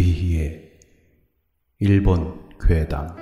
귀희의 일본 괴담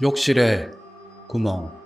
욕실의 구멍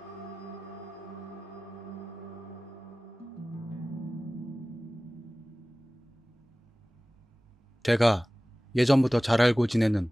제가 예전부터 잘 알고 지내는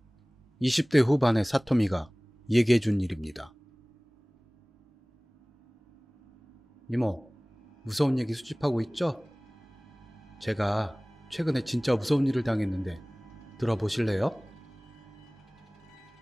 20대 후반의 사토미가 얘기해 준 일입니다. 이모, 무서운 얘기 수집하고 있죠? 제가 최근에 진짜 무서운 일을 당했는데 들어보실래요?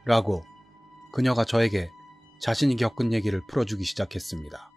라고 그녀가 저에게 자신이 겪은 얘기를 풀어주기 시작했습니다.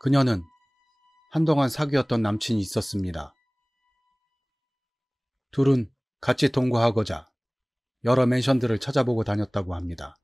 그녀는 한동안 사귀었던 남친이 있었습니다. 둘은 같이 동거하고자 여러 맨션들을 찾아보고 다녔다고 합니다.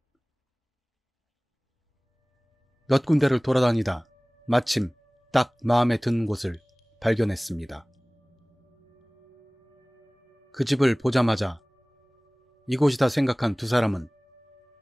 몇 군데를 돌아다니다 마침 딱 마음에 드는 곳을 발견했습니다. 그 집을 보자마자 이곳이다 생각한 두 사람은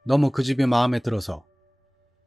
너무 그 집이 마음에 들어서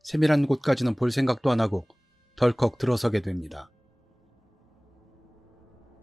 세밀한 곳까지는 볼 생각도 안 하고 덜컥 들어서게 됩니다.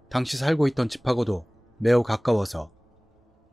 당시 살고 있던 집하고도 매우 가까워서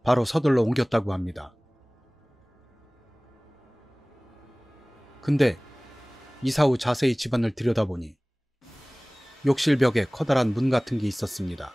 바로 서둘러 옮겼다고 합니다. 근데 이사 후 자세히 집안을 들여다보니 욕실 벽에 커다란 문 같은 게 있었습니다.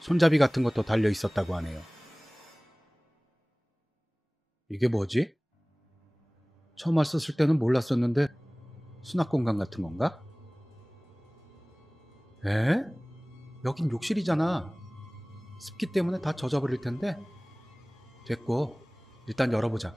손잡이 같은 것도 달려 있었다고 하네요. 이게 뭐지? 처음 왔었을 때는 몰랐었는데 수납 공간 같은 건가? 에? 여긴 욕실이잖아. 습기 때문에 다 젖어버릴 텐데. 됐고, 일단 열어보자.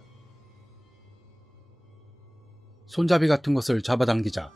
손잡이 같은 것을 잡아당기자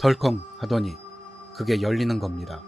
덜컹 하더니 그게 열리는 겁니다.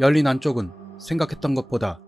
열린 안쪽은 생각했던 것보다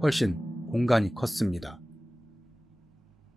훨씬 공간이 컸습니다.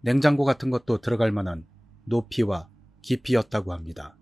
냉장고 같은 것도 들어갈 만한 높이와 깊이였다고 합니다.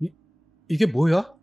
이, 이게 뭐야?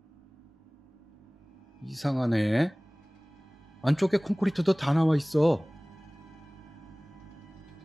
이상하네. 안쪽에 콘크리트도 다 나와 있어.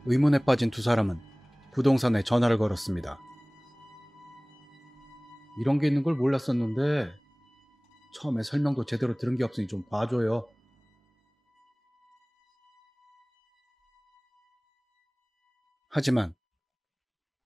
의문에 빠진 두 사람은 부동산에 전화를 걸었습니다. 이런 게 있는 걸 몰랐었는데 처음에 설명도 제대로 들은 게 없으니 좀 봐줘요. 하지만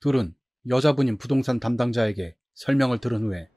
둘은 여자분인 부동산 담당자에게 설명을 들은 후에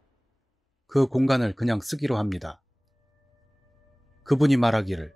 그 공간을 그냥 쓰기로 합니다. 그분이 말하기를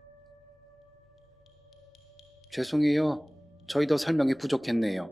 죄송해요. 저희도 설명이 부족했네요.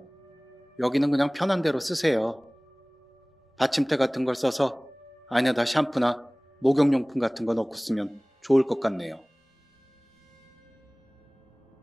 여기는 그냥 편한 대로 쓰세요. 받침대 같은 걸 써서 안에다 샴푸나 목욕용품 같은 거 넣고 쓰면 좋을 것 같네요.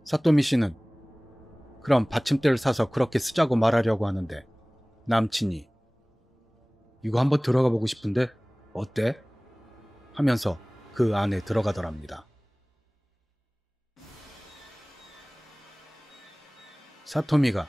사토미 씨는 그럼 받침대를 사서 그렇게 쓰자고 말하려고 하는데 남친이 이거 한번 들어가 보고 싶은데 어때? 하면서 그 안에 들어가더랍니다. 사토미가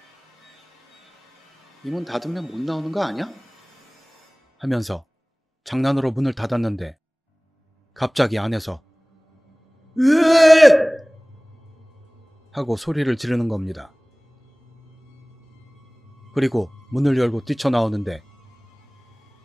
이 문 닫으면 못 나오는 거 아니야? 하면서 장난으로 문을 닫았는데 갑자기 안에서 으 하고 소리를 지르는 겁니다. 그리고 문을 열고 뛰쳐나오는데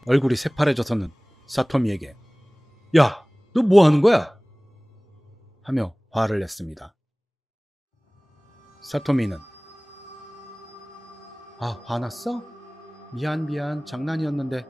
얼굴이 새파래져서는 사토미에게 야, 너 뭐 하는 거야? 하며 화를 냈습니다. 사토미는 아, 화났어? 미안, 미안. 장난이었는데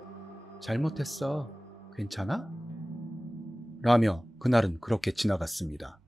잘못했어. 괜찮아? 라며 그날은 그렇게 지나갔습니다.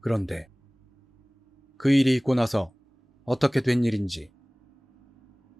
그런데 그 일이 있고 나서 어떻게 된 일인지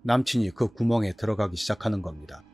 남친이 그 구멍에 들어가기 시작하는 겁니다.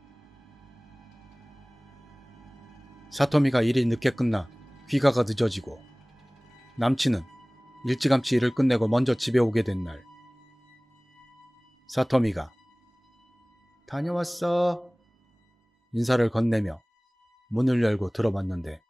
사토미가 일이 늦게 끝나 귀가가 늦어지고 남친은 일찌감치 일을 끝내고 먼저 집에 오게 된 날, 사토미가 다녀왔어. 인사를 건네며 문을 열고 들어봤는데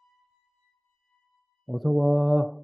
어서 와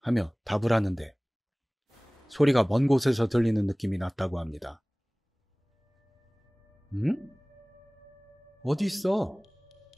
하며 답을 하는데 소리가 먼 곳에서 들리는 느낌이 났다고 합니다. 응? 어디 있어?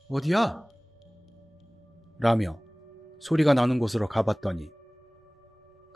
어디야? 라며 소리가 나는 곳으로 가봤더니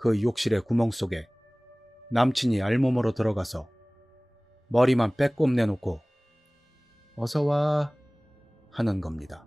그 욕실의 구멍 속에 남친이 알몸으로 들어가서 머리만 빼꼼 내놓고 어서 와 하는 겁니다.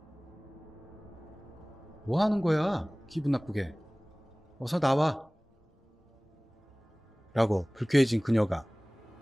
뭐 하는 거야? 기분 나쁘게. 어서 나와. 라고 불쾌해진 그녀가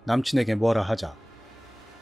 남친에게 뭐라 하자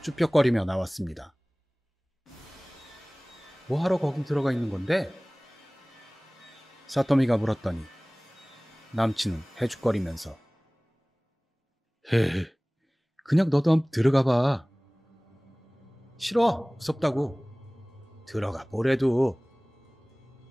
쭈뼛거리며 나왔습니다. 뭐 하러 거긴 들어가 있는 건데? 사토미가 물었더니 남친은 해죽거리면서 헤 그냥 너도 한번 들어가 봐. 싫어 무섭다고 들어가 보래도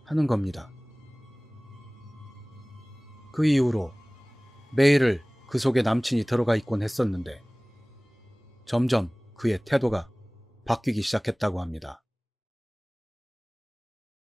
하는 겁니다. 그 이후로 매일을 그 속에 남친이 들어가 있곤 했었는데 점점 그의 태도가 바뀌기 시작했다고 합니다.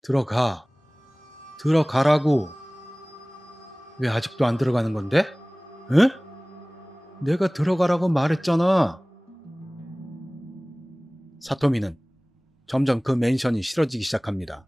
들어가. 들어가라고. 왜 아직도 안 들어가는 건데? 응? 내가 들어가라고 말했잖아. 사토미는 점점 그 맨션이 싫어지기 시작합니다.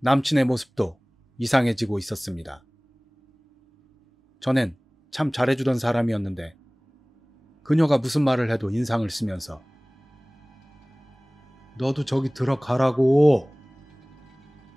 남친의 모습도 이상해지고 있었습니다. 전엔 참 잘해주던 사람이었는데 그녀가 무슨 말을 해도 인상을 쓰면서 너도 저기 들어가라고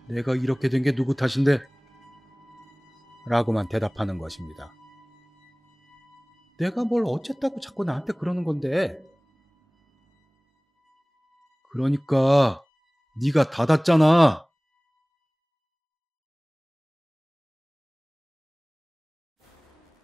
내가 이렇게 된 게 누구 탓인데? 라고만 대답하는 것입니다. 내가 뭘 어쨌다고 자꾸 나한테 그러는 건데 그러니까 네가 닫았잖아.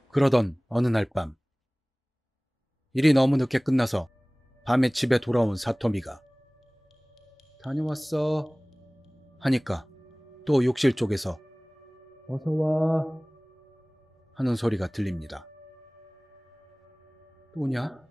그러던 어느 날 밤, 일이 너무 늦게 끝나서 밤에 집에 돌아온 사토미가 다녀왔어 하니까 또 욕실 쪽에서 어서 와 하는 소리가 들립니다. 또냐?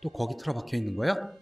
또 거기 틀어박혀 있는 거야?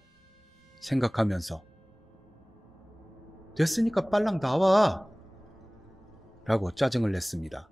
생각하면서 됐으니까 빨랑 나와 라고 짜증을 냈습니다.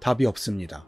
답이 없습니다.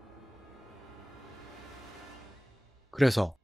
그래서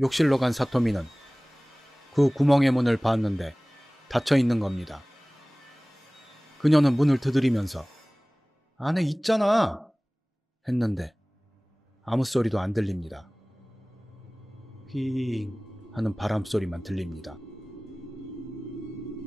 욕실로 간 사토미는 그 구멍의 문을 봤는데 닫혀 있는 겁니다. 그녀는 문을 두드리면서 안에 있잖아 했는데 아무 소리도 안 들립니다. 휘잉 하는 바람 소리만 들립니다.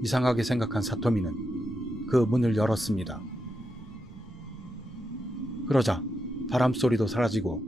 이상하게 생각한 사토미는 그 문을 열었습니다. 그러자 바람 소리도 사라지고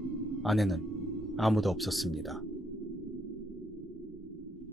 안에는 아무도 없었습니다.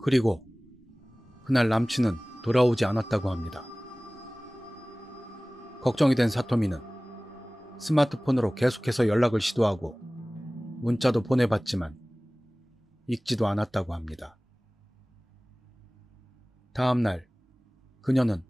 그리고 그날 남친은 돌아오지 않았다고 합니다. 걱정이 된 사토미는 스마트폰으로 계속해서 연락을 시도하고 문자도 보내봤지만 읽지도 않았다고 합니다. 다음 날 그녀는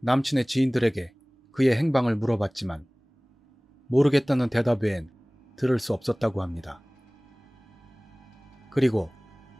남친의 지인들에게 그의 행방을 물어봤지만 모르겠다는 대답 외엔 들을 수 없었다고 합니다. 그리고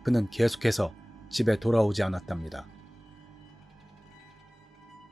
그는 계속해서 집에 돌아오지 않았답니다.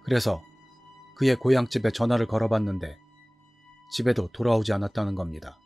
그래서 그의 고향집에 전화를 걸어봤는데 집에도 돌아오지 않았다는 겁니다.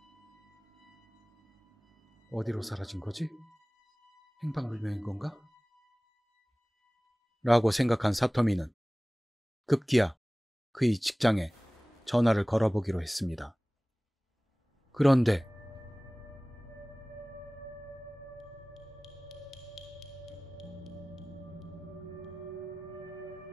어디로 사라진 거지? 행방불명인 건가? 라고 생각한 사토미는 급기야 그의 직장에 전화를 걸어보기로 했습니다. 그런데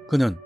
그는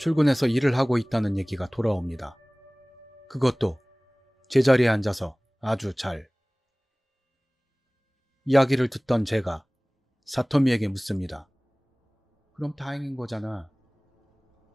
출근해서 일을 하고 있다는 얘기가 돌아옵니다. 그것도 제자리에 앉아서 아주 잘. 이야기를 듣던 제가 사토미에게 묻습니다. 그럼 다행인 거잖아.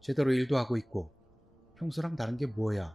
제대로 일도 하고 있고 평소랑 다른 게 뭐야?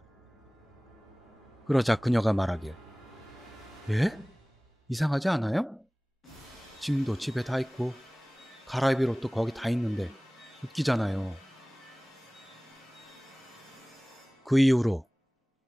그러자 그녀가 말하길. 예? 이상하지 않아요? 짐도 집에 다 있고 갈아입을 옷도 거기 다 있는데 웃기잖아요. 그 이후로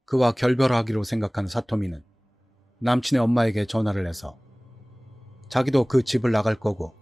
그와 결별하기로 생각한 사토미는 남친의 엄마에게 전화를 해서 자기도 그 집을 나갈 거고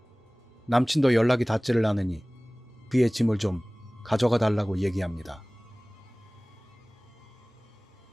남친도 연락이 닿지를 않으니 그의 짐을 좀 가져가 달라고 얘기합니다.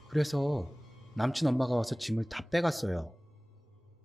그래서 남친 엄마가 와서 짐을 다 빼갔어요.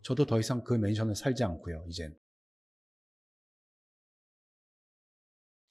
저도 더 이상 그 맨션에 살지 않고요, 이젠.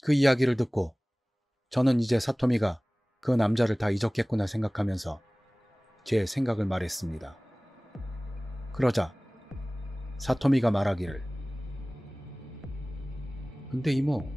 그 이야기를 듣고 저는 이제 사토미가 그 남자를 다 잊었겠구나 생각하면서 제 생각을 말했습니다. 그러자 사토미가 말하기를 근데 이모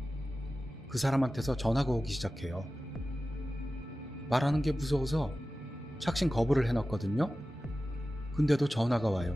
그 사람한테서 전화가 오기 시작해요. 말하는 게 무서워서 착신 거부를 해놨거든요. 근데도 전화가 와요.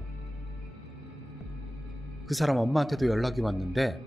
그 사람 엄마한테도 연락이 왔는데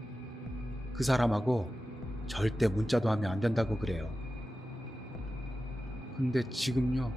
그 사람하고 절대 문자도 하면 안 된다고 그래요. 근데 지금요.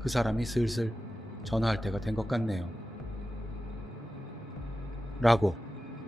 그 사람이 슬슬 전화할 때가 된 것 같네요. 라고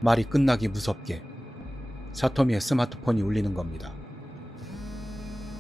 말이 끝나기 무섭게 사토미의 스마트폰이 울리는 겁니다.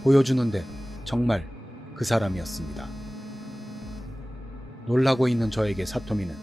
보여주는데 정말 그 사람이었습니다. 놀라고 있는 저에게 사토미는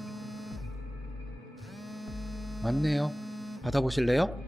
맞네요. 받아보실래요?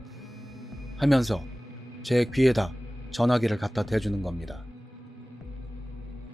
하면서 제 귀에다 전화기를 갖다 대주는 겁니다.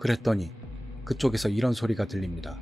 그랬더니 그쪽에서 이런 소리가 들립니다.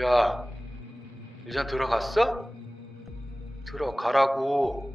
야, 이제 들어갔어? 들어가라고.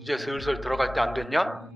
이제 슬슬 들어갈 때 안 됐냐?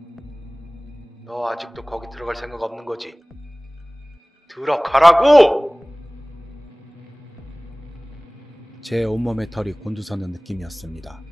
너 아직도 거기 들어갈 생각 없는 거지? 들어가라고! 제 온몸의 털이 곤두서는 느낌이었습니다.